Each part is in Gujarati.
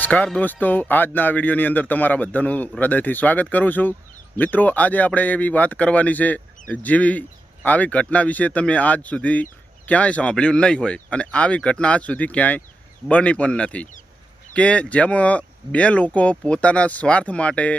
નમસ્કાર દોસ્તો, આજના વિડીયોની અંદર તમારા બધાનું હૃદયથી સ્વાગત કરું છું. મિત્રો, આજે આપણે એવી વાત કરવાની છે, જેવી આવી ઘટના વિશે તમે આજ સુધી ક્યાંય સાંભળ્યું નહીં હોય અને આવી ઘટના આજ સુધી ક્યાંય બની પણ નથી. કે જેમાં બે લોકો પોતાના સ્વાર્થ માટે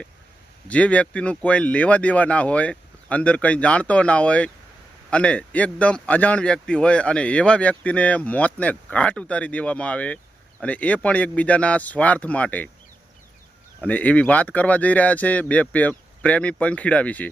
જે વ્યક્તિનું કોઈ લેવા દેવા ના હોય, અંદર કંઈ જાણતો ના હોય અને એકદમ અજાણ વ્યક્તિ હોય અને એવા વ્યક્તિને મોતને ઘાટ ઉતારી દેવામાં આવે અને એ પણ એકબીજાના સ્વાર્થ માટે. અને એવી વાત કરવા જઈ રહ્યા છે બે પ્રેમી પંખીડા વિશે,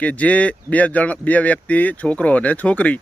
કે જે બે જણ, બે વ્યક્તિ, છોકરો અને છોકરી,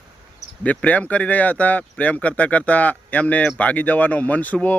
બે પ્રેમ કરી રહ્યા હતા. પ્રેમ કરતાં કરતાં એમને ભાગી જવાનો મનસૂબો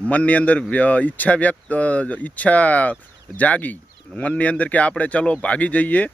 મનની અંદર ઈચ્છા વ્યક્ત, ઈચ્છા જાગી. મનની અંદર કે આપણે ચલો ભાગી જઈએ.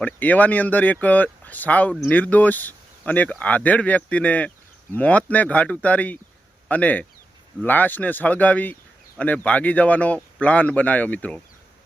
પણ એવાની અંદર એક સાવ નિર્દોષ અને એક આધેડ વ્યક્તિને મોતને ઘાટ ઉતારી અને લાશને સળગાવી અને ભાગી જવાનો પ્લાન બનાવ્યો મિત્રો.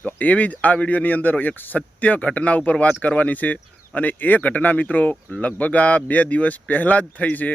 તો એવી જ આ વિડીયોની અંદર એક સત્ય ઘટના ઉપર વાત કરવાની છે અને એ ઘટના મિત્રો લગભગ આ બે દિવસ પહેલાં જ થઈ છે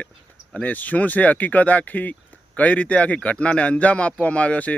અને શું છે હકીકત આખી, કઈ રીતે આખી ઘટનાને અંજામ આપવામાં આવ્યો છે,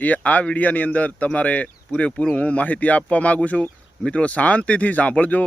એ આ વિડીયાની અંદર તમારે પૂરેપૂરું હું માહિતી આપવા માગું છું. મિત્રો શાંતિથી સાંભળજો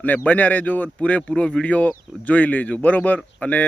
અને બન્યા રહેજો પૂરેપૂરો વીડિયો જોઈ લેજો. બરાબર? અને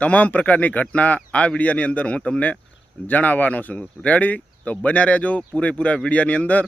તમામ પ્રકારની ઘટના આ વિડીયાની અંદર હું તમને જણાવવાનો છું. રેડી તો બન્યા રહેજો પૂરેપૂરા વિડીયાની અંદર.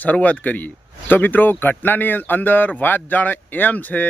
શરૂઆત કરીએ. તો મિત્રો, ઘટનાની અંદર વાત જાણે એમ છે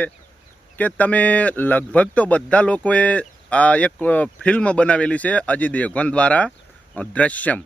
કે તમે લગભગ તો બધા લોકોએ આ એક ફિલ્મ બનાવેલી છે અજય દેવગન દ્વારા, દ્રશ્યમ.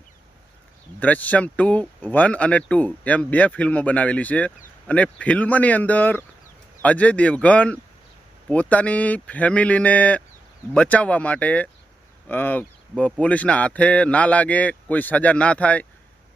દ્રશ્યમ ટુ, વન અને ટુ એમ બે ફિલ્મો બનાવેલી છે. અને ફિલ્મની અંદર અજય દેવગન પોતાની ફેમિલીને બચાવવા માટે પોલીસના હાથે ના લાગે, કોઈ સજા ના થાય,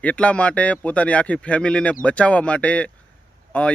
એટલા માટે પોતાની આખી ફેમિલીને બચાવવા માટે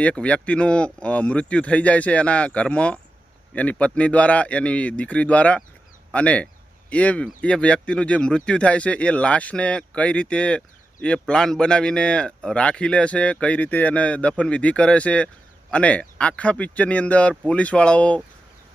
એક વ્યક્તિનું મૃત્યુ થઈ જાય છે એના ઘરમાં, એની પત્ની દ્વારા, એની દીકરી દ્વારા, અને એ એ વ્યક્તિનું જે મૃત્યુ થાય છે, એ લાશને કઈ રીતે એ પ્લાન બનાવીને રાખી લે છે, કઈ રીતે એને દફનવિધિ કરે છે, અને આખા પિક્ચરની અંદર પોલીસવાળાઓ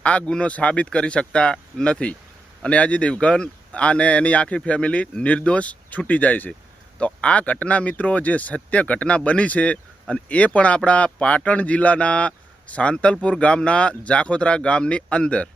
આ ગુનો સાબિત કરી શકતા નથી. અને આજે દેવગન અને એની આખી ફેમિલી નિર્દોષ છૂટી જાય છે. તો આ ઘટના મિત્રો જે સત્ય ઘટના બની છે અને એ પણ આપણા પાટણ જિલ્લાના સાંતલપુર ગામના જાખોતરા ગામની અંદર.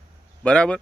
બરાબર?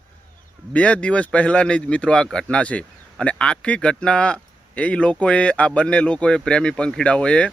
બે દિવસ પહેલાંની જ મિત્રો આ ઘટના છે. અને આખી ઘટના એ લોકોએ, આ બંને લોકોએ પ્રેમી પંખીડાઓએ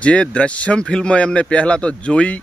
જે દ્રશ્યમ ફિલ્મ એમને પહેલાં તો જોઈ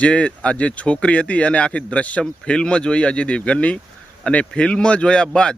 જે આ જે છોકરી હતી એને આખી દ્રશ્યમ ફિલ્મ જોઈ અજય દેવગનની. અને ફિલ્મ જોયા બાદ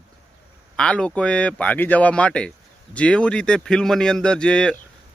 આ લોકોએ ભાગી જવા માટે જેવી રીતે ફિલ્મની અંદર જે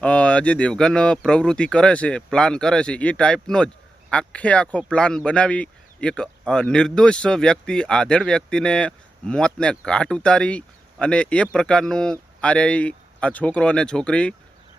અજય દેવગન પ્રવૃત્તિ કરે છે, પ્લાન કરે છે, એ ટાઈપનો જ આખે આખો પ્લાન બનાવી એક નિર્દોષ વ્યક્તિ, આધેડ વ્યક્તિને મોતને ઘાટ ઉતારી અને એ પ્રકારનું આર્યાઈ આ છોકરો અને છોકરી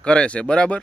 કરે છે. બરાબર?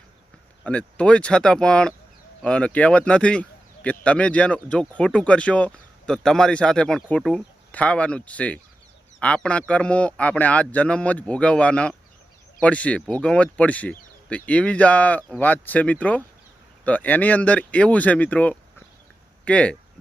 અને તોય છતાં પણ કહેવત નથી કે તમે જેનું જો ખોટું કરશો, તો તમારી સાથે પણ ખોટું થવાનું જ છે. આપણા કર્મો આપણે આ જન્મ જ ભોગવવાના પડશે, ભોગવવા જ પડશે. તો એવી જ આ વાત છે મિત્રો. તો એની અંદર એવું છે મિત્રો કે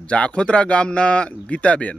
જાખોતરા ગામના ગીતાબેન,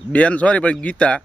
બેન સોરી, પણ ગીતા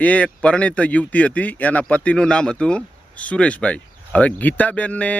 એ એક પરિણીત યુવતી હતી. એના પતિનું નામ હતું સુરેશભાઈ. હવે ગીતાબેનને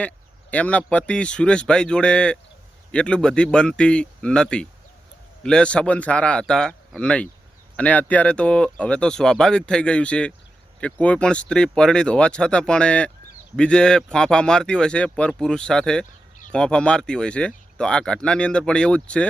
એમના પતિ સુરેશભાઈ જોડે એટલી બધી બનતી નથી. એટલે સંબંધ સારા હતા નહીં. અને અત્યારે તો હવે તો સ્વાભાવિક થઈ ગયું છે કે કોઈ પણ સ્ત્રી પરિણિત હોવા છતાં પણ એ બીજે ફાંફા મારતી હોય છે, પર પુરુષ સાથે ફાંફા મારતી હોય છે. તો આ ઘટનાની અંદર પણ એવું જ છે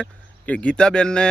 કે ગીતાબેનને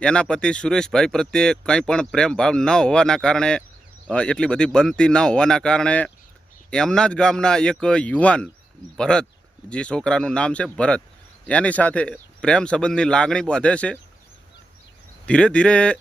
એના પતિ સુરેશભાઈ પ્રત્યે કંઈ પણ પ્રેમ ભાવ ન હોવાના કારણે એટલી બધી બનતી ન હોવાના કારણે એમના જ ગામના એક યુવાન ભરત, જે છોકરાનું નામ છે ભરત એની સાથે પ્રેમ સંબંધની લાગણી વધે છે. ધીરે ધીરે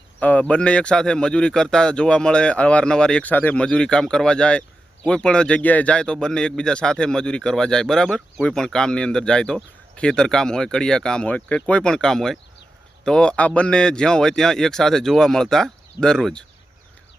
બંને એકસાથે મજૂરી કરતા જોવા મળે, અવારનવાર એકસાથે મજૂરી કામ કરવા જાય. કોઈ પણ જગ્યાએ જાય તો બંને એકબીજા સાથે મજૂરી કરવા જાય, બરાબર? કોઈ પણ કામની અંદર જાય તો. ખેતર કામ હોય, કડિયા કામ હોય, કે કોઈ પણ કામ હોય. તો આ બંને જ્યાં હોય ત્યાં એકસાથે જોવા મળતા દરરોજ.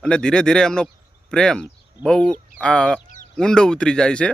અને ધીરે ધીરે એમનો પ્રેમ બહુ, આ, ઊંડો ઉતરી જાય છે.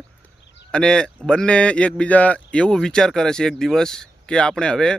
અને બંને એકબીજા એવું વિચાર કરે છે એક દિવસ કે આપણે હવે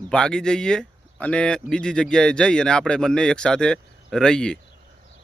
ભાગી જઈએ અને બીજી જગ્યાએ જઈ અને આપણે બંને એકસાથે રહીએ.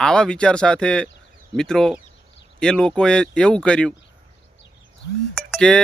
આવા વિચાર સાથે મિત્રો, એ લોકોએ એવું કર્યું કે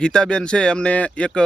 ગીતાબેન છે એમને એક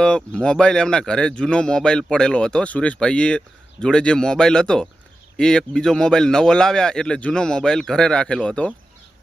મોબાઈલ, એમના ઘરે જૂનો મોબાઈલ પડેલો હતો. સુરેશભાઈએ જોડે જે મોબાઈલ હતો, એ એક બીજો મોબાઈલ નવો લાવ્યા એટલે જૂનો મોબાઈલ ઘરે રાખેલો હતો.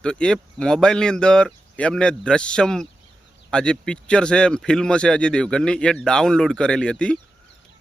તો એ મોબાઈલની અંદર એમને દ્રશ્યમ આ જે પિક્ચર છે, ફિલ્મ છે અજય દેવગનની એ ડાઉનલોડ કરેલી હતી.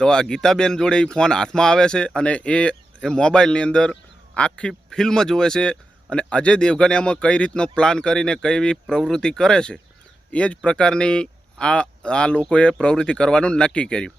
તો આ ગીતાબેન જોડે એ ફોન હાથમાં આવે છે અને એ એ મોબાઈલની અંદર આખી ફિલ્મ જોવે છે અને અજય દેવગન એમાં કઈ રીતનો પ્લાન કરીને કઈ પ્રવૃત્તિ કરે છે, એ જ પ્રકારની આ આ લોકોએ પ્રવૃત્તિ કરવાનું નક્કી કર્યું.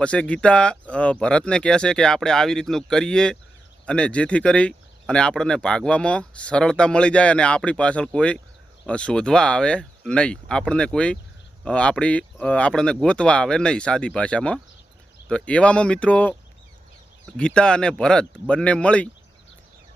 પછી ગીતા ભરતને કહે છે કે આપણે આવી રીતનું કરીએ અને જેથી કરી અને આપણને ભાગવામાં સરળતા મળી જાય અને આપણી પાછળ કોઈ શોધવા આવે નહીં. આપણને કોઈ આપણી આપણને ગોતવા આવે નહીં સાદી ભાષામાં. તો એવામાં મિત્રો ગીતા અને ભરત બંને મળી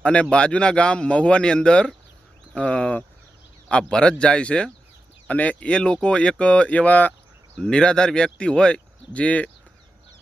અને બાજુના ગામ મહુવાની અંદર આ ભરત જાય છે અને એ લોકો એક, એવા નિરાધાર વ્યક્તિ હોય જે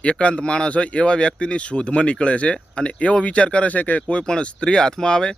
એકાંત માણસ હોય એવા વ્યક્તિની શોધમાં નીકળે છે અને એવો વિચાર કરે છે કે કોઈ પણ સ્ત્રી હાથમાં આવે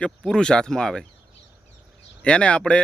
કે પુરુષ હાથમાં આવે. એને આપણે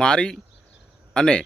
મારી અને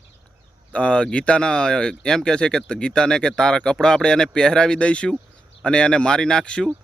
ગીતાના, એમ કહે છે કે ગીતાને કે તારા કપડાં આપણે એને પહેરાવી દઈશું અને એને મારી નાખશું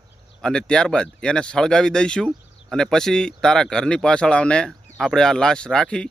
અને ત્યારબાદ એને સળગાવી દઈશું અને પછી તારા ઘરની પાછળ આવને આપણે આ લાશ રાખી,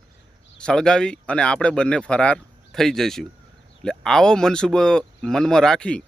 સળગાવી અને આપણે બંને ફરાર થઈ જઈશું. એટલે આવો મનસૂબો, મનમાં રાખી,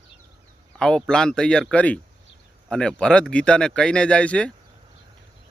આવો પ્લાન તૈયાર કરી અને ભરત ગીતાને કહીને જાય છે.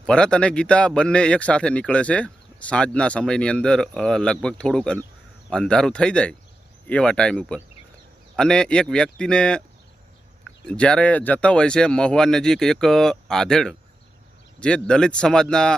ભરત અને ગીતા બંને એકસાથે નીકળે છે. સાંજના સમયની અંદર લગભગ થોડુંક અંધારું થઈ જાય એવા ટાઈમ ઉપર. અને એક વ્યક્તિને જ્યારે જતા હોય છે મહુવા નજીક એક આધેડ, જે દલિત સમાજના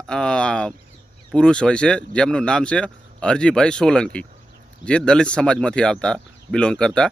પુરુષ હોય છે, જેમનું નામ છે હરજીભાઈ સોલંકી, જે દલિત સમાજમાંથી આવતા બિલોંગ કરતા.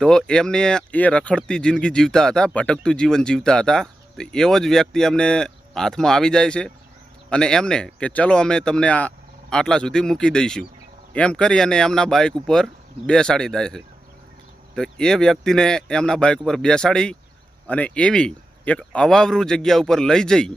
તો એમને એ રખડતી જિંદગી જીવતા હતા, ભટકતું જીવન જીવતા હતા. તો એવો જ વ્યક્તિ એમને હાથમાં આવી જાય છે. અને એમને કે ચલો અમે તમને આ આટલા સુધી મૂકી દઈશું. એમ કરી અને એમના બાઇક ઉપર બેસાડી દે છે. તો એ વ્યક્તિને એમના બાઇક ઉપર બેસાડી અને એવી એક અવાવરૂ જગ્યા ઉપર લઈ જઈ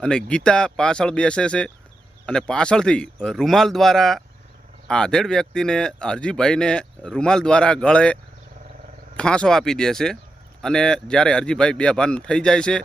અને ગીતા પાછળ બેસે છે અને પાછળથી રૂમાલ દ્વારા આધેડ વ્યક્તિને, હરજીભાઈને રૂમાલ દ્વારા ગળે ફાંસો આપી દે છે અને જ્યારે હરજીભાઈ બેભાન થઈ જાય છે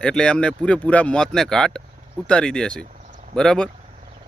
એટલે એમને પૂરેપૂરા મોતને ઘાટ ઉતારી દે છે. બરાબર?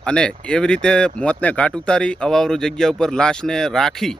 અને એવી રીતે મોતને ઘાટ ઉતારી, અવાવરૂ જગ્યા ઉપર લાશને રાખી,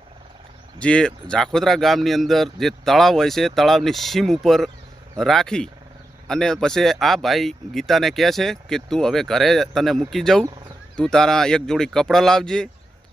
જે જાખોદરા ગામની અંદર જે તળાવ હોય છે, તળાવની સીમ ઉપર રાખી અને પછી આ ભાઈ ગીતાને કહે છે કે, તું હવે ઘરે તને મૂકી જાઉં. તું તારા એક જોડી કપડાં લાવજે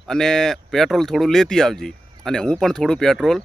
અને પેટ્રોલ થોડું લેતી આવજે અને હું પણ થોડું પેટ્રોલ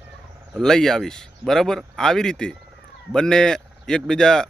લઈ આવીશ. બરાબર? આવી રીતે બંને એકબીજા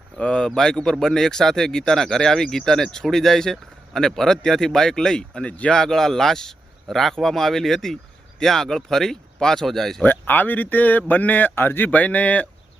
બાઇક ઉપર બંને એકસાથે ગીતાના ઘરે આવી, ગીતાને છોડી જાય છે અને ભરત ત્યાંથી બાઇક લઈ અને જ્યાં આગળ આ લાશ રાખવામાં આવેલી હતી, ત્યાં આગળ ફરી પાછો જાય છે. હવે આવી રીતે બંને હરજીભાઈને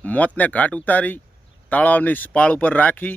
મોતને ઘાટ ઉતારી, તળાવની સ્પાળ ઉપર રાખી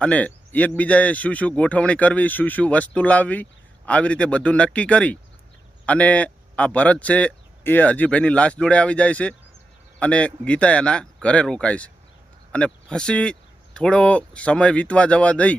અને એકબીજાએ શું શું ગોઠવણી કરવી, શું શું વસ્તુ લાવવી, આવી રીતે બધું નક્કી કરી અને આ ભરત છે એ હરજીભાઈની લાશ જોડે આવી જાય છે અને ગીતા એના ઘરે રોકાય છે. અને ફસી થોડો સમય વીતવા જવા દઈ.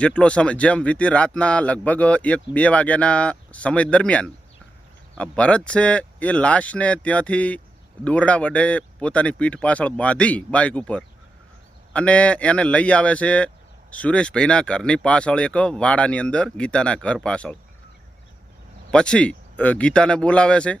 જેટલો સમય, જેમ વીતી રાતના લગભગ એક બે વાગ્યાના સમય દરમિયાન ભરત છે એ લાશને ત્યાંથી દોરડા વડે પોતાની પીઠ પાછળ બાંધી બાઇક ઉપર અને એને લઈ આવે છે સુરેશભાઈના ઘરની પાછળ એક વાડાની અંદર, ગીતાના ઘર પાછળ. પછી ગીતાને બોલાવે છે.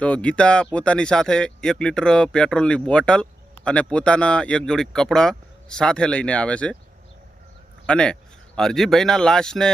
તો ગીતા પોતાની સાથે એક લીટર પેટ્રોલની બોટલ અને પોતાના એક જોડી કપડાં સાથે લઈને આવે છે. અને અરજીભાઈના લાશને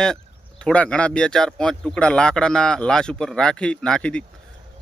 થોડા ઘણા બે, ચાર, પાંચ ટુકડા લાકડાના લાશ ઉપર રાખી, નાખી દી.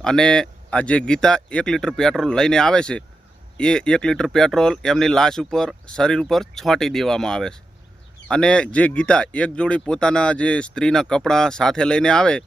અને આ જે ગીતા એક લીટર પેટ્રોલ લઈને આવે છે, એ એક લીટર પેટ્રોલ એમની લાશ ઉપર, શરીર ઉપર છાંટી દેવામાં આવે છે. અને જે ગીતા એક જોડી પોતાના જે સ્ત્રીના કપડાં સાથે લઈને આવે,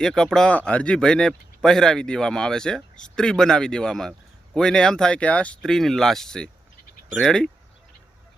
એ કપડાં હરજીભાઈને પહેરાવી દેવામાં આવે છે, સ્ત્રી બનાવી દેવામાં આવે. કોઈને એમ થાય કે આ સ્ત્રીની લાશ છે. રેડી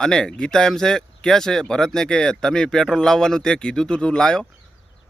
અને ગીતા એમ છે, કહે છે ભરતને કે, તમે પેટ્રોલ લાવવાનું તે કીધું તું તું લાવ્યો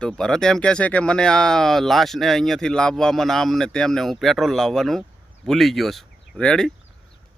તો ભરત એમ કહે છે કે, મને આ લાશને અહીંયાથી લાવવામાં ને આમ ને તેમને હું પેટ્રોલ લાવવાનું ભૂલી ગયો છું. રેડી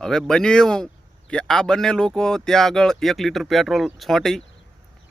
હવે બન્યું એવું કે આ બંને લોકો ત્યાં આગળ એક લીટર પેટ્રોલ છોંટી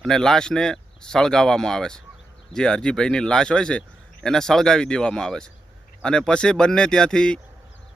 અને લાશને સળગાવવામાં આવે છે. જે હરજીભાઈની લાશ હોય છે, એને સળગાવી દેવામાં આવે છે. અને પછી બંને ત્યાંથી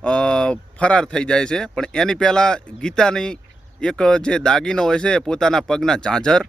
ફરાર થઈ જાય છે. પણ એની પહેલાં ગીતાની એક જે દાગીનો હોય છે, પોતાના પગના ઝાંઝર,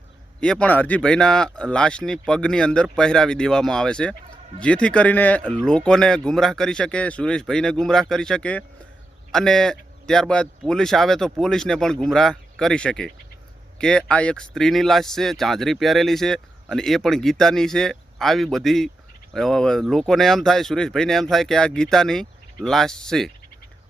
એ પણ હરજીભાઈના લાશની પગની અંદર પહેરાવી દેવામાં આવે છે. જેથી કરીને લોકોને ગુમરાહ કરી શકે, સુરેશભાઈને ગુમરાહ કરી શકે, અને ત્યારબાદ પોલીસ આવે તો પોલીસને પણ ગુમરાહ કરી શકે. કે આ એક સ્ત્રીની લાશ છે ચાંજરી પહેરેલી છે, અને એ પણ ગીતાની છે. આવી બધી લોકોને એમ થાય, સુરેશભાઈને એમ થાય કે આ ગીતાની લાશ છે.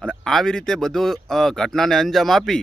અને આવી રીતે બધું ઘટનાને અંજામ આપી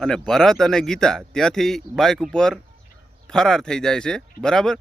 અને ભરત અને ગીતા ત્યાંથી બાઇક ઉપર ફરાર થઈ જાય છે, બરાબર?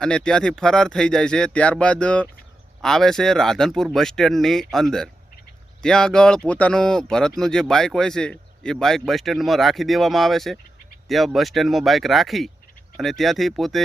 અને ત્યાંથી ફરાર થઈ જાય છે, ત્યારબાદ આવે છે રાધનપુર બસ સ્ટેન્ડની અંદર. ત્યાં આગળ પોતાનું ભરતનું જે બાઇક હોય છે, એ બાઇક બસ સ્ટેન્ડમાં રાખી દેવામાં આવે છે. ત્યાં બસ સ્ટેન્ડમાં બાઇક રાખી અને ત્યાંથી પોતે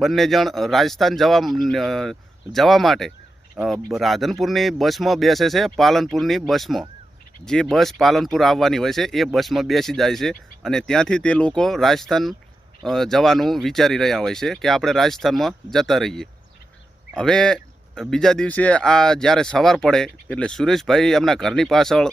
બંને જણ રાજસ્થાન જવા જવા માટે રાધનપુરની બસમાં બેસે છે, પાલનપુરની બસમાં. જે બસ પાલનપુર આવવાની હોય છે, એ બસમાં બેસી જાય છે અને ત્યાંથી તે લોકો રાજસ્થાન જવાનું વિચારી રહ્યા હોય છે કે આપણે રાજસ્થાનમાં જતા રહીએ. હવે બીજા દિવસે આ જ્યારે સવાર પડે એટલે સુરેશભાઈ એમના ઘરની પાછળ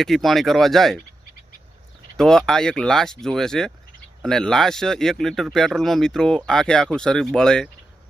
એકી પાણી કરવા જાય, તો આ એક લાશ જોવે છે અને લાશ એક લીટર પેટ્રોલમાં મિત્રો આખે આખું શરીર બળે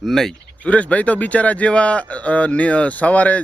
નહીં. સુરેશભાઈ તો બિચારા જેવા સવારે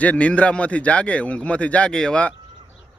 જે નિંદ્રામાંથી જાગે, ઊંઘમાંથી જાગે એવા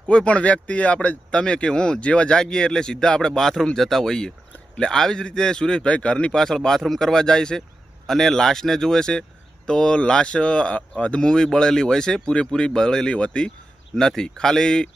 કોઈ પણ વ્યક્તિ આપણે, તમે કે હું, જેવા જાગીએ એટલે સીધા આપણે બાથરૂમ જતા હોઈએ. એટલે આવી જ રીતે સુરેશભાઈ ઘરની પાછળ બાથરૂમ કરવા જાય છે અને લાશને જુએ છે તો લાશ અધમૂવી બળેલી હોય છે, પૂરેપૂરી બળેલી હોતી નથી. ખાલી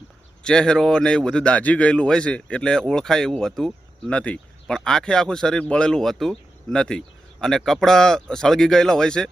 ચહેરો ને એવું બધું દાજી ગયેલું હોય છે એટલે ઓળખાય એવું હોતું નથી. પણ આખે આખું શરીર બળેલું હોતું નથી. અને કપડાં સળગી ગયેલા હોય છે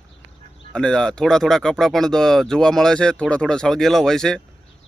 અને થોડા થોડા કપડાં પણ જોવા મળે છે, થોડા થોડા સળગેલા હોય છે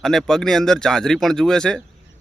અને પગની અંદર ઝાંઝરી પણ જુએ છે.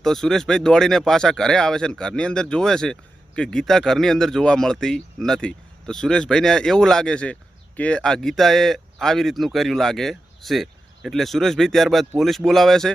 તો સુરેશભાઈ દોડીને પાછા ઘરે આવે છે અને ઘરની અંદર જોવે છે કે ગીતા ઘરની અંદર જોવા મળતી નથી. તો સુરેશભાઈને એવું લાગે છે કે આ ગીતાએ આવી રીતનું કર્યું લાગે છે. એટલે સુરેશભાઈ ત્યારબાદ પોલીસ બોલાવે છે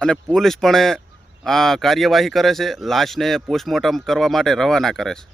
અને પોલીસ પણ આ કાર્યવાહી કરે છે, લાશને પોસ્ટમોર્ટમ કરવા માટે રવાના કરે છે.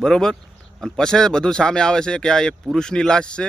બરાબર? અને પછી બધું સામે આવે છે કે આ એક પુરુષની લાશ છે.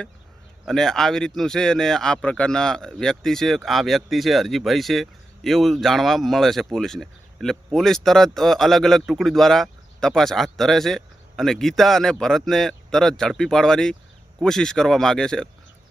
અને આવી રીતનું છે અને આ પ્રકારના વ્યક્તિ છે, આ વ્યક્તિ છે, હરજીભાઈ છે, એવું જાણવા મળે છે પોલીસને. એટલે પોલીસ તરત અલગ અલગ ટુકડી દ્વારા તપાસ હાથ ધરે છે અને ગીતા અને ભરતને તરત ઝડપી પાડવાની કોશિશ કરવા માગે છે,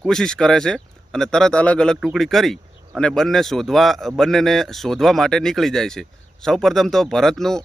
કોશિશ કરે છે અને તરત અલગ અલગ ટુકડી કરી અને બંને શોધવા, બંનેને શોધવા માટે નીકળી જાય છે. સૌપ્રથમ તો ભરતનું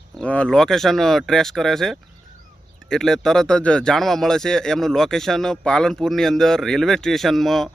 લોકેશન ટ્રેસ કરે છે એટલે તરત જ જાણવા મળે છે એમનું લોકેશન પાલનપુરની અંદર રેલવે સ્ટેશનમાં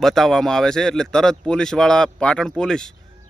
બતાવવામાં આવે છે. એટલે તરત પોલીસવાળા પાટણ પોલીસ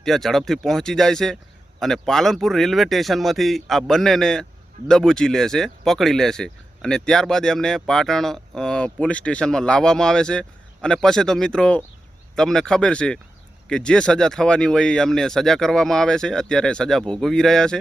ત્યાં ઝડપથી પહોંચી જાય છે અને પાલનપુર રેલવે સ્ટેશનમાંથી આ બંનેને દબોચી લે છે, પકડી લે છે. અને ત્યારબાદ એમને પાટણ પોલીસ સ્ટેશનમાં લાવવામાં આવે છે. અને પછી તો મિત્રો, તમને ખબર છે કે જે સજા થવાની હોય એમને સજા કરવામાં આવે છે. અત્યારે સજા ભોગવી રહ્યા છે.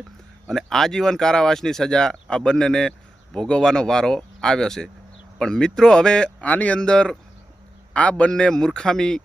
અને આજીવન કારાવાસની સજા આ બંનેને ભોગવવાનો વારો આવ્યો છે. પણ મિત્રો, હવે આની અંદર આ બંને મૂર્ખામી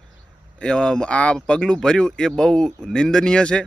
આ પગલું ભર્યું એ બહુ નિંદનીય છે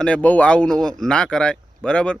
અને બહુ આવું ના કરાય. બરાબર?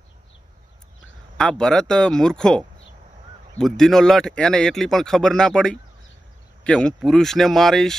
આ ભરત મૂર્ખો, બુદ્ધિનો લઠ, એને એટલી પણ ખબર ના પડી કે હું પુરુષને મારીશ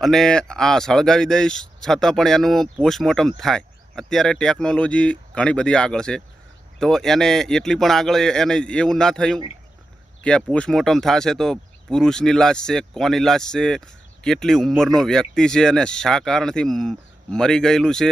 અને આ સળગાવી દઈશ, છતાં પણ એનું પોસ્ટમોર્ટમ થાય. અત્યારે ટેકનોલોજી ઘણી બધી આગળ છે. તો એને એટલી પણ આગળ એને એવું ના થયું કે પોસ્ટમોર્ટમ થશે તો પુરુષની લાશ છે, કોની લાશ છે, કેટલી ઉંમરનો વ્યક્તિ છે અને શા કારણથી મરી ગયેલું છે,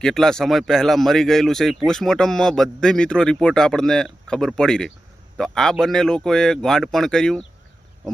કેટલા સમય પહેલાં મરી ગયેલું છે, એ પોસ્ટમોર્ટમમાં બધે મિત્રો રિપોર્ટ આપણને ખબર પડી રહી. તો આ બંને લોકોએ ગાંડ પણ કર્યું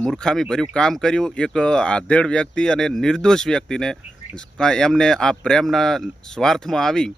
મૂર્ખામી ભર્યું કામ કર્યું, એક આધેડ વ્યક્તિ અને નિર્દોષ વ્યક્તિને એમને આ પ્રેમના સ્વાર્થમાં આવી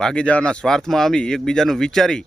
ભાગી જવાના સ્વાર્થમાં આવી, એકબીજાનું વિચારી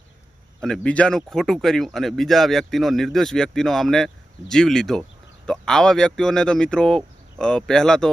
અને બીજાનું ખોટું કર્યું અને બીજા વ્યક્તિનો, નિર્દોષ વ્યક્તિનો આમને જીવ લીધો. તો આવા વ્યક્તિઓને તો મિત્રો પહેલાં તો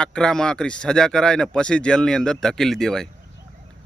આકરામાં આકરી સજા કરાય ને પછી જેલની અંદર ધકેલી દેવાય.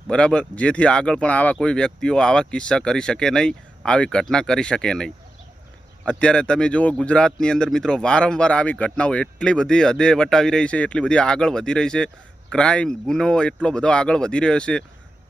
બરાબર? જેથી આગળ પણ આવા કોઈ વ્યક્તિઓ આવા કિસ્સા કરી શકે નહીં, આવી ઘટના કરી શકે નહીં. અત્યારે તમે જુઓ ગુજરાતની અંદર મિત્રો, વારંવાર આવી ઘટનાઓ એટલી બધી હદે વટાવી રહી છે, એટલી બધી આગળ વધી રહી છે ક્રાઇમ, ગુનો એટલો બધો આગળ વધી રહ્યો છે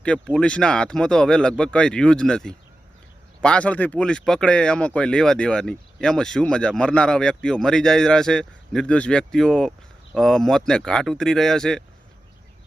કે પોલીસના હાથમાં તો હવે લગભગ કંઈ રહ્યું જ નથી. પાછળથી પોલીસ પકડે, એમાં કોઈ લેવા દેવા નહીં. એમાં શું મજા? મરનારા વ્યક્તિઓ મરી જાય રહ્યા છે, નિર્દોષ વ્યક્તિઓ મોતને ઘાટ ઉતરી રહ્યા છે.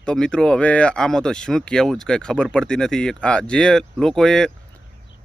તો મિત્રો, હવે આમાં તો શું કહેવું જ કંઈ ખબર પડતી નથી. આ જે લોકોએ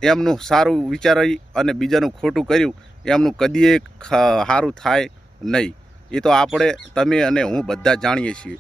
એમનું સારું વિચારી અને બીજાનું ખોટું કર્યું, એમનું કદીએ સારું થાય નહીં. એ તો આપણે, તમે અને હું બધા જાણીએ છીએ.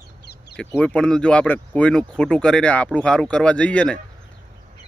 કે કોઈ પણનું જો આપણે કોઈનું ખોટું કરીને આપણું સારું કરવા જઈએ ને,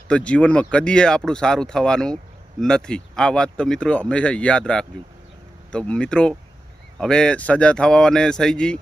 તો જીવનમાં કદીએ આપણું સારું થવાનું નથી. આ વાત તો મિત્રો હંમેશા યાદ રાખજો. તો મિત્રો, હવે સજા થવાને ગઈ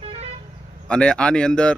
અને આની અંદર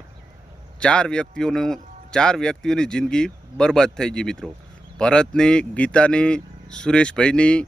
ચાર વ્યક્તિઓનું, ચાર વ્યક્તિઓની જિંદગી બરબાદ થઈ ગઈ મિત્રો. ભરતની, ગીતાની, સુરેશભાઈની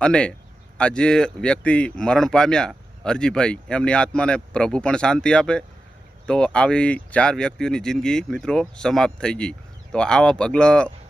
અને આ જે વ્યક્તિ મરણ પામ્યા હરજીભાઈ, એમની આત્માને પ્રભુ પણ શાંતિ આપે તો આવી ચાર વ્યક્તિઓની જિંદગી મિત્રો સમાપ્ત થઈ ગઈ. તો આવા પગલાં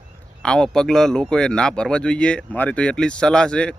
આવા પગલાં લોકોએ ના ભરવા જોઈએ. મારી તો એટલી જ સલાહ છે.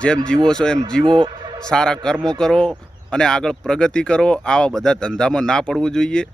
જેમ જીવો છો એમ જીવો. સારા કર્મો કરો અને આગળ પ્રગતિ કરો. આવા બધા ધંધામાં ના પડવું જોઈએ.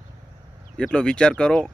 એટલો વિચાર કરો.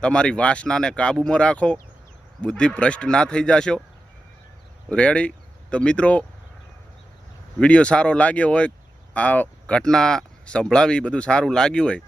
તમારી વાસનાને કાબૂમાં રાખો. બુદ્ધિ ભ્રષ્ટ ના થઈ જશો. રેડી તો મિત્રો, વીડિયો સારો લાગ્યો હોય, આ ઘટના સંભળાવી બધું સારું લાગ્યું હોય,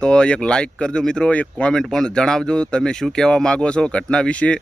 તો એક લાઇક કરજો મિત્રો, એક કોમેન્ટ પણ જણાવજો. તમે શું કહેવા માગો છો ઘટના વિશે?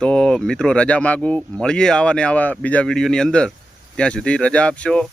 તો મિત્રો, રજા માગું. મળીએ આવા ને આવા બીજા વિડીયોની અંદર. ત્યાં સુધી રજા આપશો.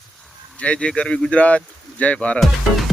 જય જય ગરવી ગુજરાત. જય ભારત.